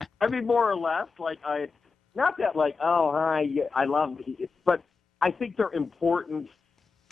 I mean, more or less, like I, not that like, oh, hi, I love, but I think they're important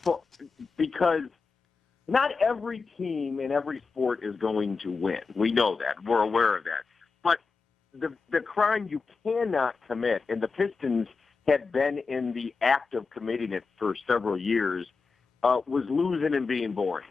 for because not every team in every sport is going to win. We know that. We're aware of that. But the the crime you cannot commit, and the Pistons had been in the act of committing it for several years, uh, was losing and being boring,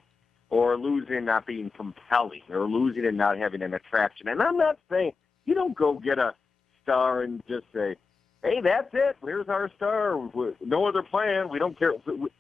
or losing and not being compelling, or losing and not having an attraction. And I'm not saying you don't go get a star and just say, "Hey, that's it. Here's our star. No other plan. We don't care."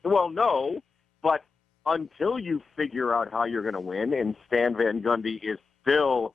Well, no, but until you figure out how you're going to win, and Stan Van Gundy is still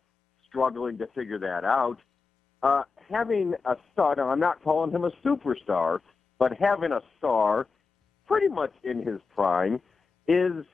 struggling to figure that out. Uh, having a star, now I'm not calling him a superstar, but having a star pretty much in his prime is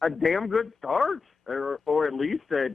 a damn good start, or, or at least a,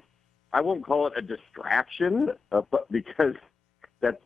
I won't call it a distraction, uh, but because that's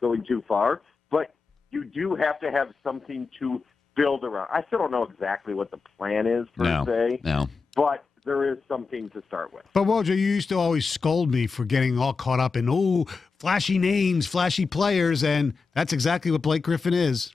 going too far. But you do have to have something to build around. I still don't know exactly what the plan is per No, se, no. but there is something to start with. But Woj, you used to always scold me for getting all caught up in oh, flashy names, flashy players, and that's exactly what Blake Griffin is.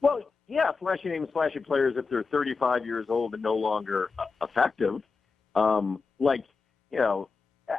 Well, yeah, flashy names, flashy players if they're 35 years old and no longer uh, effective. Um, like, you know,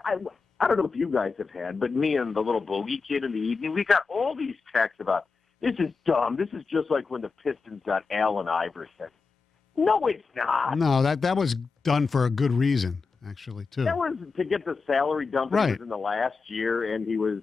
I, I don't know if you guys have had, but me and the little bogey kid in the evening, we got all these texts about this is dumb. This is just like when the Pistons got Allen Iverson. No, it's not. No, that that was done for a good reason, actually, too. That was to get the salary dump Right. was in the last year, and he was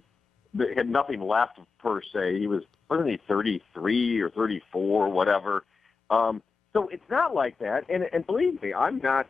had nothing left per se. He was wasn't he thirty three or thirty four, whatever. Um, so it's not like that. And and believe me, I'm not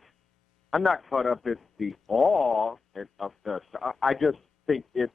I'm not caught up in the awe of this. I- just think it's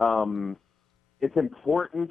um, it's important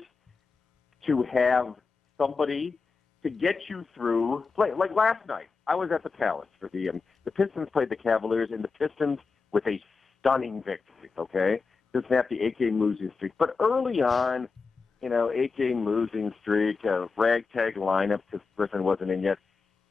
to have somebody to get you through. Like, like last night, I was at the Palace for the um, the Pistons played the Cavaliers, and the Pistons with a stunning victory. Okay, just snap the eight game losing streak. But early on, you know, eight game losing streak, a ragtag lineup because Griffin wasn't in yet,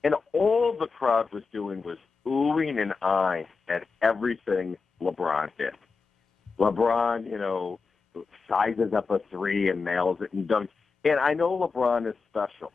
and all the crowd was doing was oohing and eyeing at everything LeBron did. LeBron, you know, sizes up a three and nails it and dunks. And I know LeBron is special,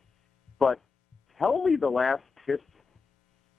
but tell me the last Piston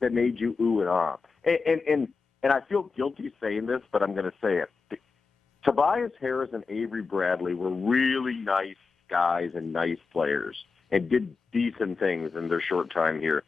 that made you ooh and ah. And and and, and I feel guilty saying this, but I'm going to say it. Tobias Harris and Avery Bradley were really nice guys and nice players and did decent things in their short time here.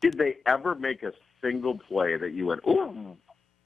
Did they ever make a single play that you went, ooh,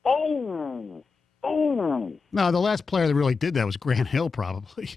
oh, oh? No, the last player that really did that was Grant Hill, probably.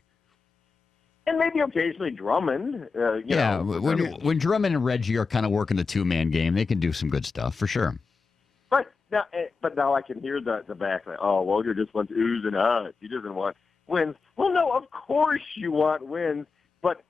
And maybe occasionally Drummond. Uh, you yeah, know, when, I when Drummond and Reggie are kind of working the two man game, they can do some good stuff for sure. But now, eh, but now I can hear the the back. Like, oh, Woj just wants oohs and ahs. He doesn't want wins. Well, no, of course you want wins. But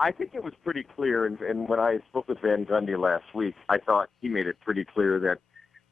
I think it was pretty clear. And, and when I spoke with Van Gundy last week, I thought he made it pretty clear that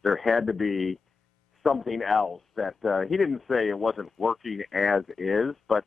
there had to be something else. That uh, he didn't say it wasn't working as is, but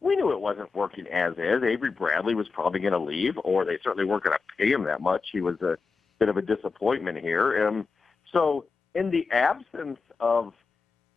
we knew it wasn't working as is. Avery Bradley was probably going to leave, or they certainly weren't going to pay him that much. He was a bit of a disappointment here. Um, so, in the absence of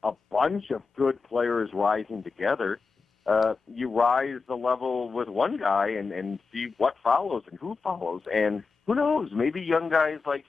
a bunch of good players rising together, uh, you rise the level with one guy and, and see what follows and who follows. And who knows, maybe young guys like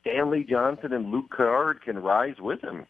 Stanley Johnson and Luke Kennard can rise with him.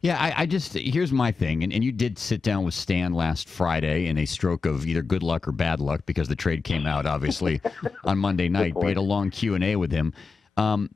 Yeah, I, I just here's my thing, and, and you did sit down with Stan last Friday in a stroke of either good luck or bad luck because the trade came out obviously on Monday night. We had a long Q and A with him. Um,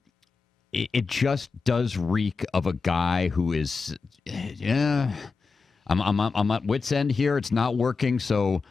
it, it just does reek of a guy who is, yeah, I'm I'm I'm at wits end here. It's not working, so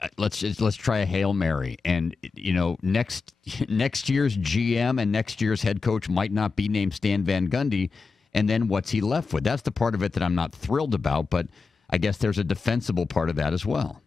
uh, let's just, let's try a hail mary. And you know, next next year's GM and next year's head coach might not be named Stan Van Gundy. And then what's he left with? That's the part of it that I'm not thrilled about. But I guess there's a defensible part of that as well.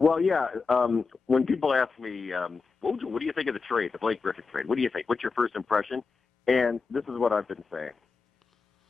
Well, yeah. Um, when people ask me, um, what, do, what do you think of the trade, the Blake Griffin trade? What do you think? What's your first impression? And this is what I've been saying.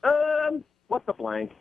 Um, what's a blank?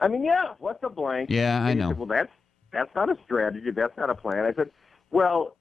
I mean, yeah, what's a blank? Yeah, I And he know. Said, well, that's that's not a strategy. That's not a plan. I said, well,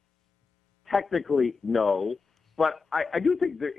technically, no, but I, I do think that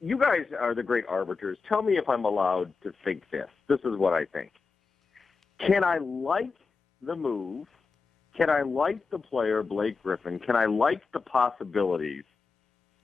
you guys are the great arbiters. Tell me if I'm allowed to think this. This is what I think. can I like the move? Can I like the player Blake Griffin? Can I like the possibilities,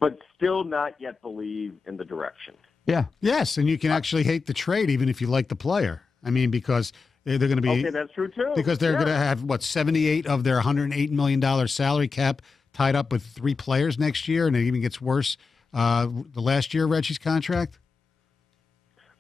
but still not yet believe in the direction? Yeah. Yes, and you can actually hate the trade even if you like the player. I mean, because they're going to be Okay, that's true too. because they're going to have what 78 of their 108 million dollar salary cap tied up with three players next year, and it even gets worse. Uh, the last year, Reggie's contract.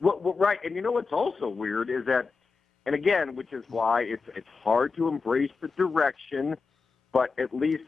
Well, well, right, and you know what's also weird is that, and again, which is why it's it's hard to embrace the direction, but at least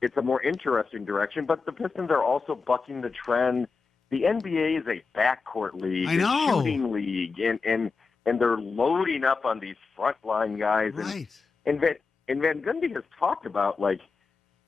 it's a more interesting direction. But the Pistons are also bucking the trend. The NBA is a backcourt league, I a know. shooting league, and and and they're loading up on these frontline guys. And, Right. and Van and Van Gundy has talked about like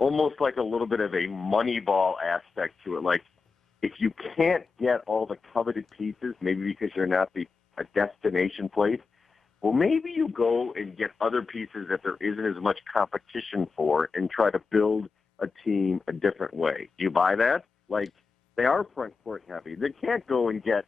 almost like a little bit of a money ball aspect to it. Like if you can't get all the coveted pieces, maybe because you're not the a destination place, well maybe you go and get other pieces that there isn't as much competition for and try to build a team a different way. Do you buy that? Like they are front court heavy. They can't go and get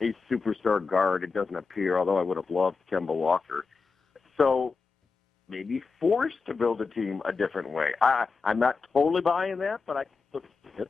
a superstar guard. It doesn't appear, although I would have loved Kemba Walker. So maybe forced to build a team a different way. I, I'm not totally buying that, but I look it.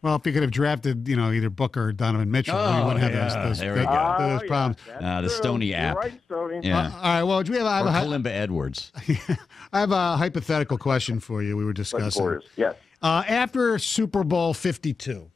Well, if you could have drafted, you know, either Booker or Donovan Mitchell, we Oh, wouldn't have yeah. those, those, There we those, go. those Oh, problems. yeah, Uh, the Stony Stoney You're app. right, Stoney. Yeah. Uh, all right. Well, do we have, I, have Or a, Kalimba Edwards. I have a hypothetical question for you. We were Of discussing. course, yes. Uh, after Super Bowl 52,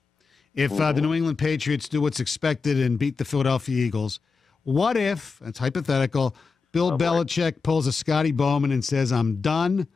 if uh, the New England Patriots do what's expected and beat the Philadelphia Eagles, what if, it's hypothetical, Bill Oh, boy. Belichick pulls a Scotty Bowman and says, I'm done,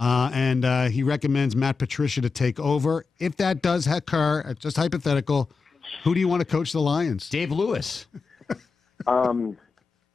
uh, and uh, he recommends Matt Patricia to take over? If that does occur, uh, just hypothetical, who do you want to coach the Lions? Dave Lewis. Um,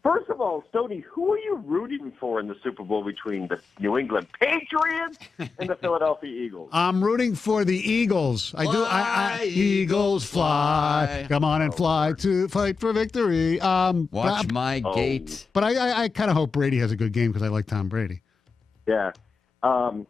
first of all, Stoney, who are you rooting for in the Super Bowl between the New England Patriots and the Philadelphia Eagles? I'm rooting for the Eagles. I do. I, I, Eagles fly. fly. Come on and fly to fight for victory. Um, Watch but- my Oh. gate. But I, I, I kind of hope Brady has a good game because I like Tom Brady. Yeah. Um,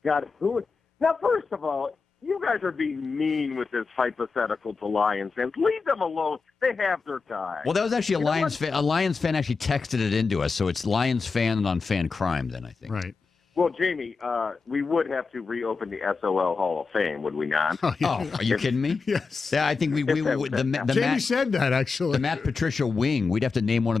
God, who? Now, first of all, you guys are being mean with this hypothetical to Lions fans. Leave them alone. They have their time. Well, that was actually a You know Lions fan. A Lions fan actually texted it into us, so it's Lions fan on fan crime. Then I think. Right. Well, Jamie, uh, we would have to reopen the SOL Hall of Fame, would we not? Oh, yeah. Oh, are you kidding me? yes. Yeah, I think we we would the, the Jamie Matt said that actually. the Matt Patricia wing. We'd have to name one of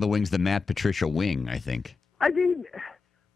the wings the Matt Patricia wing. I think. I mean,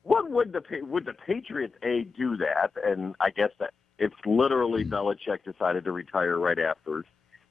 what would the would the Patriots a do that? And I guess that it's literally Belichick decided to retire right afterwards.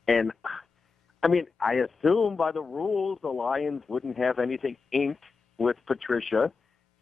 And I mean, I assume by the rules the Lions wouldn't have anything inked with Patricia,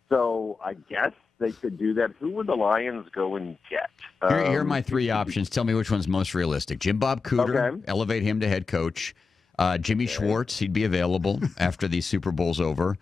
so I guess they could do that. Who would the Lions go and get? Here, here are Um, my three options. Tell me which one's most realistic. Jim Bob Cooter, Okay. elevate him to head coach. Uh, Jimmy Schwartz, he'd be available after the Super Bowl's over,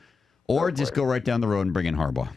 or just go right down the road and bring in Harbaugh.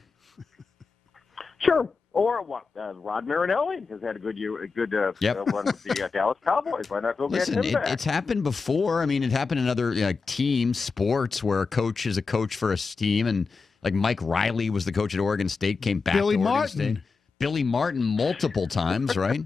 Sure. Or what? Uh, Rod Marinelli has had a good year, a good uh, Yep. uh, run with the uh, Dallas Cowboys. Why not go Listen, get it, him back? it's happened before. I mean, it happened in other like teams, sports, where a coach is a coach for a team, and like Mike Riley was the coach at Oregon State, came back Billy to Oregon Martin. State. Billy Martin multiple times, right?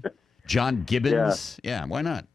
John Gibbons. Yeah. why not?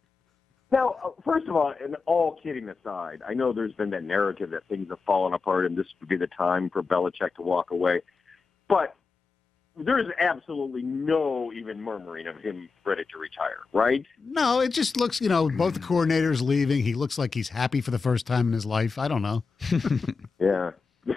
Now, uh, first of all, and all kidding aside, I know there's been that narrative that things have fallen apart and this would be the time for Belichick to walk away. But there is absolutely no even murmuring of him ready to retire, right? no, it just looks, you know, both the coordinators leaving. He looks like he's happy for the first time in his life. I don't know. Yeah.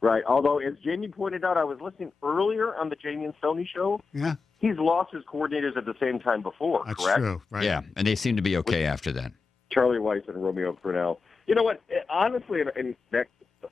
right. Although, as Jamie pointed out, I was listening earlier on the Jamie and Stoney show. Yeah, He's lost his coordinators at the same time before, that's correct? true. Right. Yeah, and they seem to be okay after that. Charlie Weis and Romeo Crennel. You know what? Honestly, and- and that,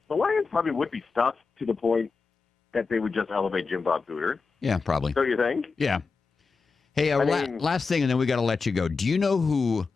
the Lions probably would be stuck to the point that they would just elevate Jim Bob Cooter. Yeah, probably. Don't you think? Yeah. Hey, uh, la- mean- last thing, and then we got to let you go. Do you know who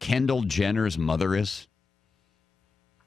Kendall Jenner's mother is?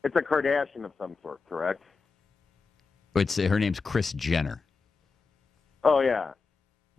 It's a Kardashian of some sort, correct? It's her name's Kris Jenner. Oh yeah.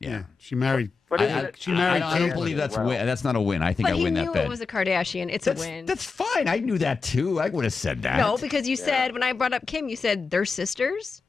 Yeah. She married. But I, I- it- she married I, I don't believe that's a Wow. win. That's not a win. I think But I win that bet. it was a Kardashian. It's that's, a win. that's fine. I knew that too. I would have said that. no, because you said when I brought up Kim, you said they're sisters.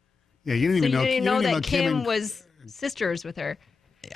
Yeah, you didn't So even you know. didn't you know didn't that even Kim, and- was sisters with her.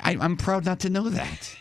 I, I'm proud not to know that.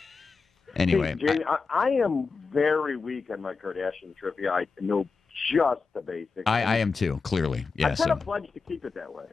Anyway, Jamie, I, I am very weak on my Kardashian trivia. I know just the basics. I, I am too. Clearly, yes. Yeah, I yes. kind of pledged to keep it that way.